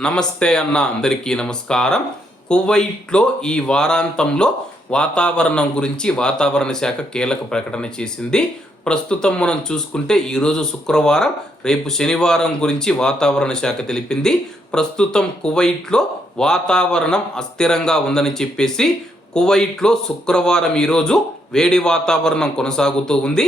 నమస్తే అన్న అందరికీ నమస్కారం. కువైట్లో ఈ వారాంతంలో వాతావరణం గురించి వాతావరణ శాఖ కీలక ప్రకటన చేసింది. ప్రస్తుతం మనం చూసుకుంటే ఈరోజు శుక్రవారం రేపు శనివారం గురించి వాతావరణ శాఖ తెలిపింది. ప్రస్తుతం కువైట్లో వాతావరణం అస్థిరంగా ఉందని చెప్పేసి కువైట్లో శుక్రవారం ఈరోజు వేడి వాతావరణం కొనసాగుతూ ఉంది.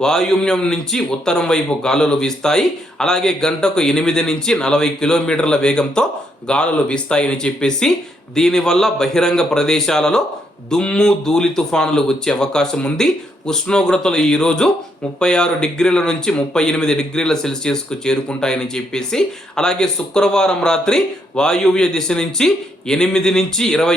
వాయుమ్యం నుంచి ఉత్తరం వైపు గాలులు వీస్తాయి. అలాగే గంటకు ఎనిమిది నుంచి నలభై కిలోమీటర్ల వేగంతో గాలులు వీస్తాయని చెప్పేసి దీనివల్ల బహిరంగ ప్రదేశాలలో దుమ్ము ధూళి తుఫానులు వచ్చే అవకాశం ఉంది. ఉష్ణోగ్రతలు ఈరోజు ముప్పై ఆరు డిగ్రీల నుంచి ముప్పై ఎనిమిది డిగ్రీల సెల్సియస్కు చేరుకుంటాయని చెప్పేసి అలాగే శుక్రవారం రాత్రి వాయువ్య దిశ నుంచి ఎనిమిది నుంచి ఇరవై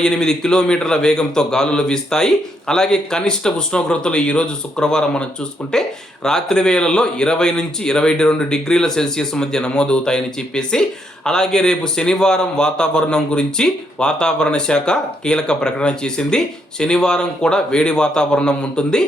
ఎనిమిది కిలోమీటర్ల వేగంతో గాలులు వీస్తాయి. అలాగే కనిష్ట ఉష్ణోగ్రతలు ఈరోజు శుక్రవారం మనం చూసుకుంటే రాత్రి వేళల్లో ఇరవై నుంచి ఇరవై రెండు డిగ్రీల సెల్సియస్ మధ్య నమోదవుతాయని చెప్పేసి అలాగే రేపు శనివారం వాతావరణం గురించి వాతావరణ శాఖ కీలక ప్రకటన చేసింది. శనివారం కూడా వేడి వాతావరణం ఉంటుంది.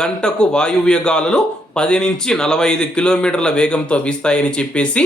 గంటకు వాయువ్య గాలులు పది నుంచి నలభై ఐదు కిలోమీటర్ల వేగంతో వీస్తాయని చెప్పేసి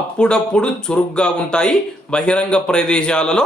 అప్పుడప్పుడు చురుగ్గా ఉంటాయి. బహిరంగ ప్రదేశాలలో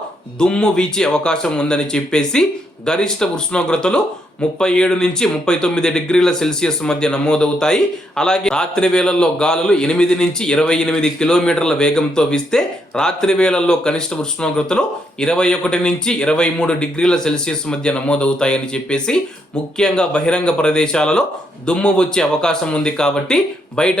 దుమ్ము వీచే అవకాశం ఉందని చెప్పేసి గరిష్ట ఉష్ణోగ్రతలు ముప్పై ఏడు నుంచి ముప్పై తొమ్మిది డిగ్రీల సెల్సియస్ మధ్య నమోదవుతాయి. అలాగే రాత్రి వేళల్లో గాలులు ఎనిమిది నుంచి ఇరవై ఎనిమిది కిలోమీటర్ల వేగంతో వీస్తే రాత్రి వేళల్లో కనిష్ట ఉష్ణోగ్రతలు ఇరవై ఒకటి నుంచి ఇరవై మూడు డిగ్రీల సెల్సియస్ మధ్య నమోదవుతాయని చెప్పేసి ముఖ్యంగా బహిరంగ ప్రదేశాలలో దుమ్ము వచ్చే అవకాశం అవకాశం ఉంది కాబట్టి బయట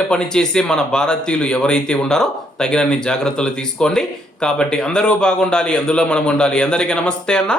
పనిచేసే మన భారతీయులు ఎవరైతే ఉండారో తగినన్ని జాగ్రత్తలు తీసుకోండి. కాబట్టి అందరూ బాగుండాలి అందులో మనం ఉండాలి. అందరికీ నమస్తే అన్న.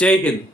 జై హింద్.